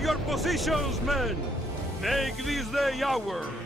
Your positions, men! Make this day ours!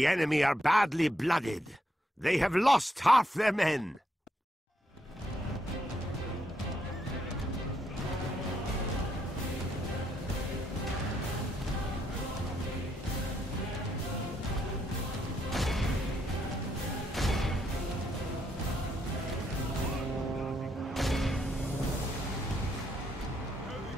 The enemy are badly blooded. They have lost half their men.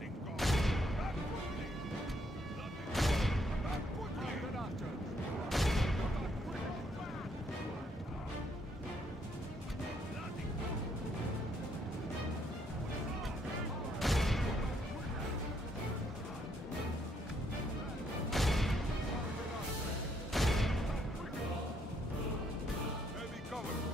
Heavy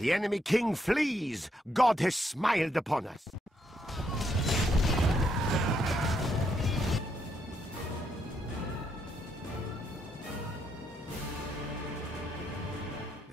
The enemy king flees. God has smiled upon us.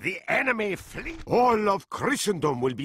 The enemy flee. All of Christendom will be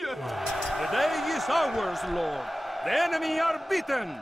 The day is ours, Lord. The enemy are beaten.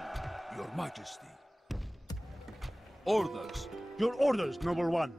Your Majesty. Orders. Your orders, Noble One.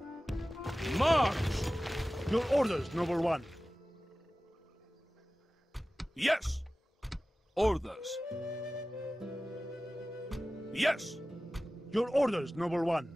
March! Your orders, Noble One. Yes! Orders. Yes! Your orders, Noble One.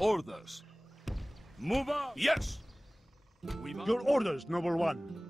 Orders. Move out! Yes! We. Your orders, Noble One.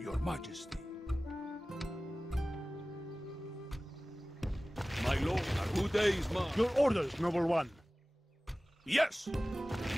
Your Majesty. My lord, a good day is march. Your orders, Noble One. Yes!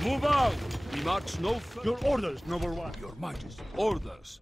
Move out! We march no further. Your orders, Noble One. Your Majesty. Orders.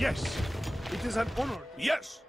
Yes, it is an honor. Yes!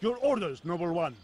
Your orders, Noble One.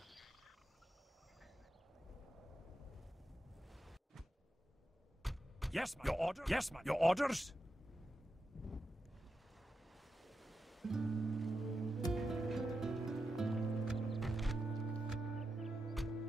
Yes, ma'am. Your order? Yes, ma'am. Your orders?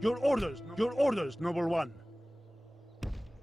Your orders, your orders, noble one.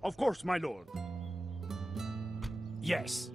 Of course, my lord. Yes.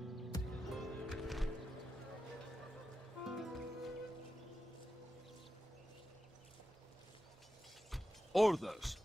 Orders.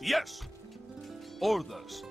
Yes. Orders.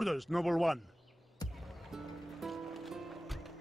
Orders, noble one.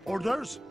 Orders?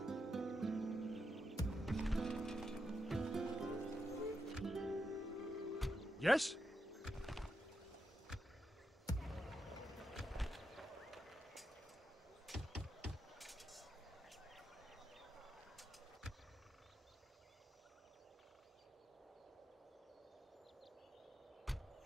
Yes?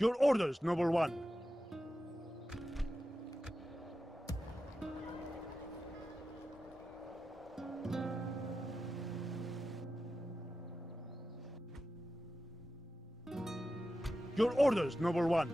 Your orders, noble one. Orders, noble one.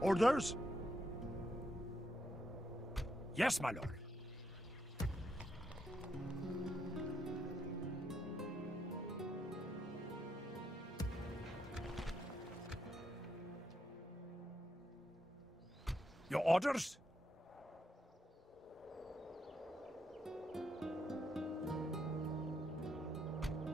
Orders? Yes, my lord.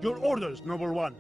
Your orders, noble one.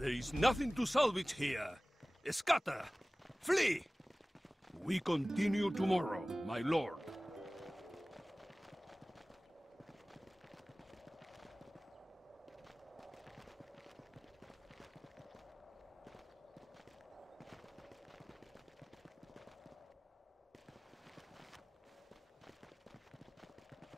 There is nothing to salvage here. Scatter! Flee! We continue tomorrow, my lord.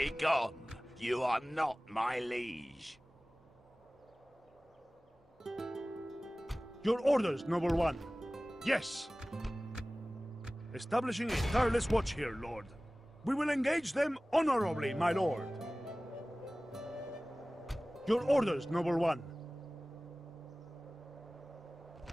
Begone! You are not my liege. Your orders, noble one. Yes. Establishing a tireless watch here, lord. We will engage them honorably, my lord. Your orders, noble one.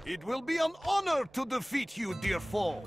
It will be an honor to defeat you, dear foe.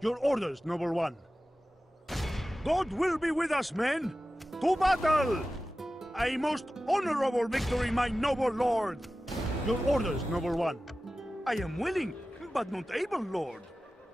Your orders, noble one. God will be with us, men! To battle! A most honorable victory, my noble lord! Your orders, noble one. I am willing, but not able, lord.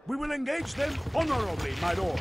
We will engage them honorably, my lord.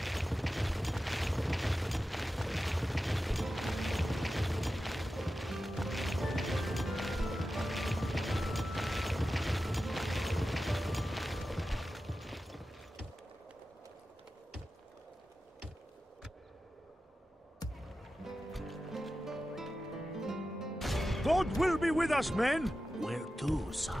God will be with us, men! Where to, sire?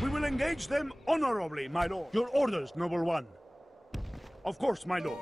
We will engage them honorably, my lord. Your orders, noble one. Of course, my lord.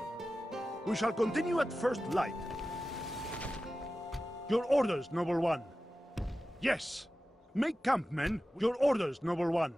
We shall continue at first light. Your orders, noble one. Yes. Make camp, men. Your orders, noble one.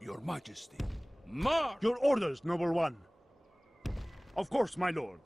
Your Majesty. March! Your orders, noble one. Of course, my lord.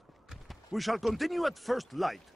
We shall continue at first light.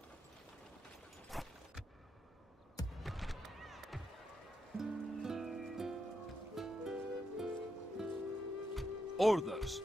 Orders.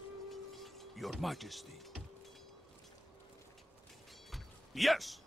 Your Majesty. Yes!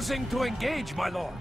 To engage, my lord.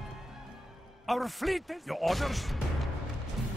Our fleet is... Your orders?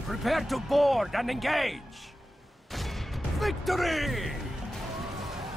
Prepare to board and engage. Victory!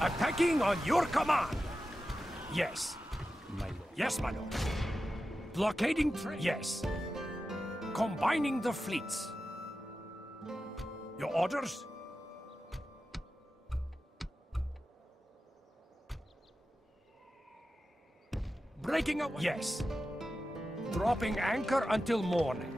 Attacking on your command. Yes. My lord. Yes, my lord. Blockading train. Yes. Combining the fleets. Your orders? Breaking away. Yes. Dropping anchor until morning.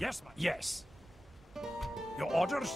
Yes, my. Yes. Your orders?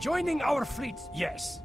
Joining our fleet, yes.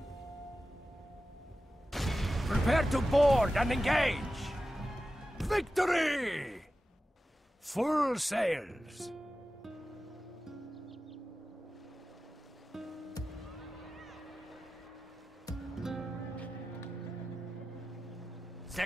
Prepare to board and engage. Victory! Full sails.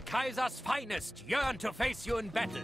Kaiser's finest yearn to face you in battle.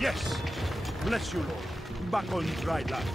Yes. Bless you, lord. Back on dry land.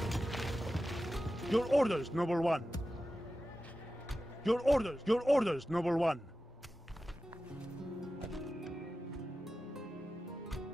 Your orders, noble one. Your orders, your orders, noble one.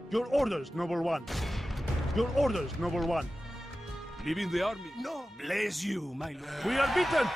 Your orders, noble one. Your orders, noble one. Leaving the army. No. Blaze you, my lord. We are beaten!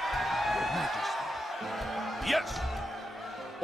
Your Majesty. Yes!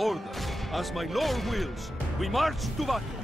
Orders. As my lord wills, we march to battle.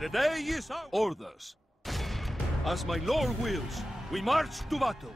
The day is out. Orders. As my lord wills, we march to battle.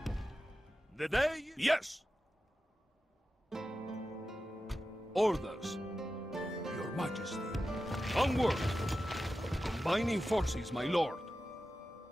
The day... Yes! Orders. Your Majesty. Onward! Combining forces, my lord.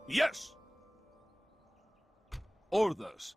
Yes! Orders.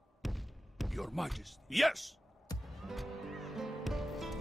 Your Majesty. Yes!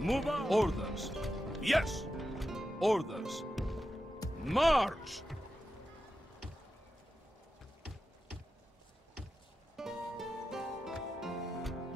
Move out! Orders. Yes! Orders. March!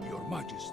Your Majesty.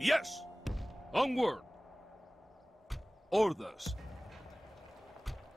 Yes! Onward! Orders.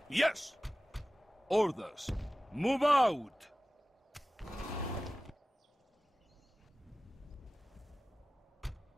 Yes! Orders. Move out!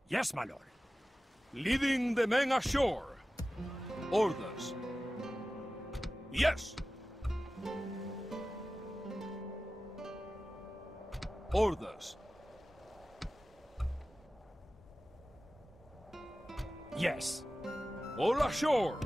Yes, my lord. Leading the men ashore. Orders. Yes! Orders. Yes. All ashore.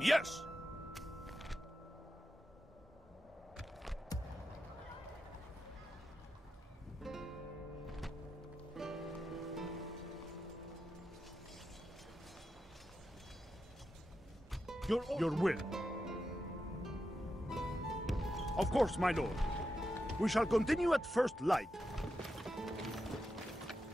Yes. Your, your will. Of course, my lord. We shall continue at first light.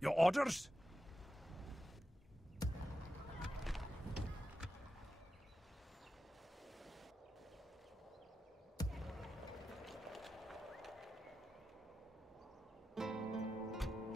Your orders?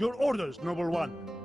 Your orders, noble one.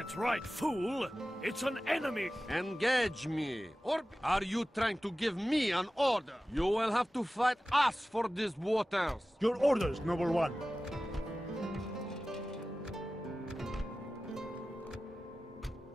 That's right, fool. It's an enemy. Engage me. Or are you trying to give me an order? You will have to fight us for these waters. Your orders, noble one.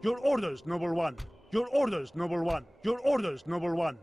Your orders, noble one. Your orders, noble one. Your orders, noble one.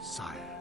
Sire.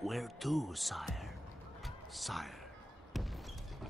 Where to, sire? Sire.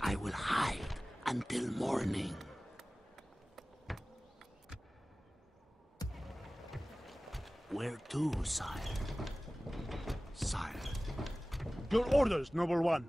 I will hide until morning. Where to, sire? Sire. Your orders, noble one.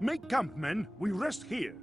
Make camp, men. We rest here.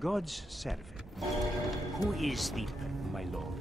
God's servant. Who is the my lord?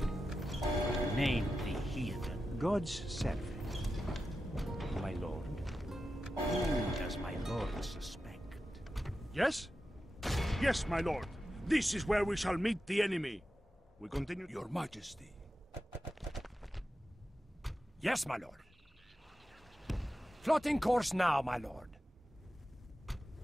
Name the heathen. God's servant. My lord. Who does my lord suspect? Yes? Yes, my lord. This is where we shall meet the enemy. We continue. Your Majesty. Yes, my lord. Plotting course now, my lord.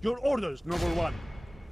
Your orders, noble one.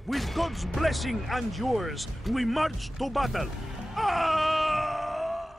With God's blessing and yours, we march to battle. Ah!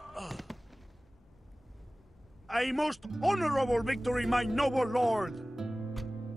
A most honorable victory, my noble lord.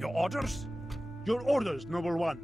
Your orders? Your orders, noble one.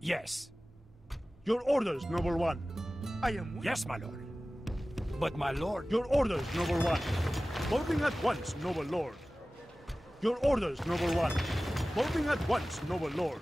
Yes. Your orders, noble one. I am. Yes, my lord. But my lord... Your orders, noble one. Moving at once, noble lord. Your orders, noble one. Moving at once, noble lord.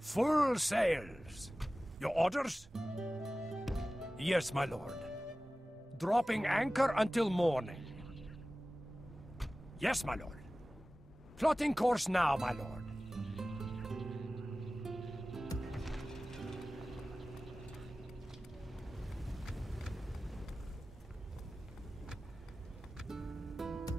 Full sails. Your orders? Yes, my lord. Dropping anchor until morning. Yes, my lord. Plotting course now, my lord.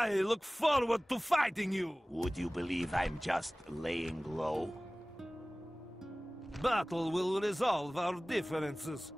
I look forward to fighting you. Would you believe I'm just laying low? Battle will resolve our differences.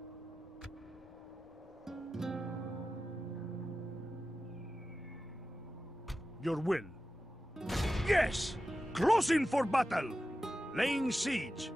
Your will. Yes! Closing for battle! Laying siege.